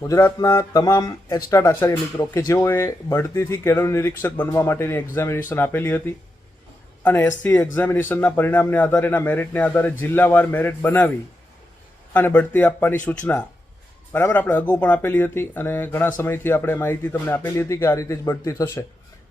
ગુજરાતના તમામ એચટાટ આચાર્ય મિત્રો કે જેઓએ બઢતીથી કેળવ નિરીક્ષક બનવા માટેની એક્ઝામિનેશન આપેલી હતી અને એસસી એક્ઝામિનેશનના પરિણામને આધારે એના મેરિટને આધારે જિલ્લાવાર મેરિટ બનાવી અને બઢતી આપવાની સૂચના બરાબર આપણે અગાઉ પણ આપેલી હતી અને ઘણા સમયથી આપણે માહિતી તમને આપેલી હતી કે આ રીતે જ બઢતી થશે.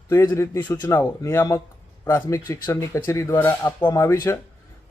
તો એ જ રીતની સૂચનાઓ નિયામક પ્રાથમિક શિક્ષણની કચેરી દ્વારા આપવામાં આવી છે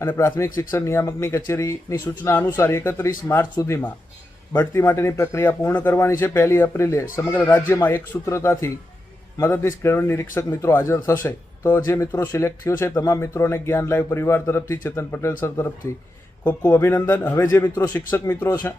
અને પ્રાથમિક શિક્ષણ નિયામકની કચેરીની સૂચના અનુસાર એકત્રીસ માર્ચ સુધીમાં બઢતી માટેની પ્રક્રિયા પૂર્ણ કરવાની છે. પહેલી એપ્રિલે સમગ્ર રાજ્યમાં એક સૂત્રતાથી મદદનીશ કેળવણી નિરીક્ષક મિત્રો હાજર થશે. તો જે મિત્રો સિલેક્ટ થયો છે, તમામ મિત્રોને જ્ઞાન લાઈવ પરિવાર તરફથી, ચેતન પટેલ સર તરફથી ખૂબ ખૂબ અભિનંદન. હવે જે મિત્રો શિક્ષક મિત્રો છે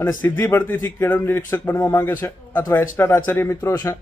અને સીધી ભરતીથી કેળવણી નિરીક્ષક બનવા માંગે છે, અથવા એચટાટ આચાર્ય મિત્રો છે,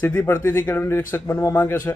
સીધી ભરતીથી કેળવણી નિરીક્ષક બનવા માંગે છે,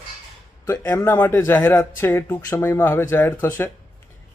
તો એમના માટે જાહેરાત છે એ ટૂંક સમયમાં હવે જાહેર થશે.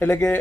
એટલે કે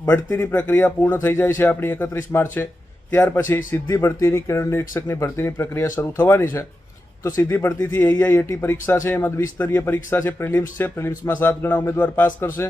બઢતીની પ્રક્રિયા પૂર્ણ થઈ જાય છે આપણી એકત્રીસ માર્ચે. ત્યાર પછી સીધી ભરતીની કેળવણી નિરીક્ષકની ભરતીની પ્રક્રિયા શરૂ થવાની છે. તો સીધી ભરતીથી એઈઆઈએટી પરીક્ષા છે, એમાં દ્વિસ્તરીય પરીક્ષા છે, પ્રિલિમ્સ છે, પ્રિલિમ્સમાં સાત ગણા ઉમેદવાર પાસ કરશે.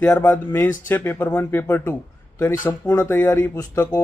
ત્યારબાદ મેન્સ છે, પેપર વન, પેપર ટુ. તો એની સંપૂર્ણ તૈયારી પુસ્તકો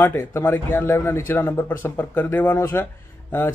માટે તમારે જ્ઞાન લાઈવના નીચેના નંબર પર સંપર્ક કરી દેવાનો છે.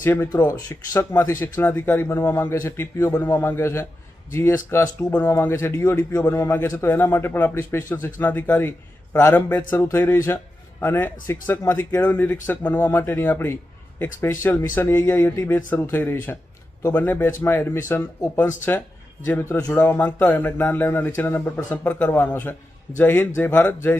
જે મિત્રો શિક્ષકમાંથી શિક્ષણાધિકારી બનવા માંગે છે, ટીપીઓ બનવા માંગે છે જીએસ કાસ ટુ બનવા માંગે છે ડીઓ ડીપીઓ બનવા માંગે છે, તો એના માટે પણ આપણી સ્પેશિયલ શિક્ષણાધિકારી પ્રારંભ બેચ શરૂ થઈ રહી છે. અને શિક્ષકમાંથી કેળવ નિરીક્ષક બનવા માટેની આપણી એક સ્પેશિયલ મિશન એઆઈએટી બેચ શરૂ થઈ રહી છે. તો બંને બેચમાં એડમિશન ઓપન્સ છે. જે મિત્રો જોડાવા માંગતા હોય એમને જ્ઞાન લેવના નીચેના નંબર પર સંપર્ક કરવાનો છે. જય હિન્દ, જય ભારત, જય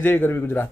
જય ગરવી ગુજરાત.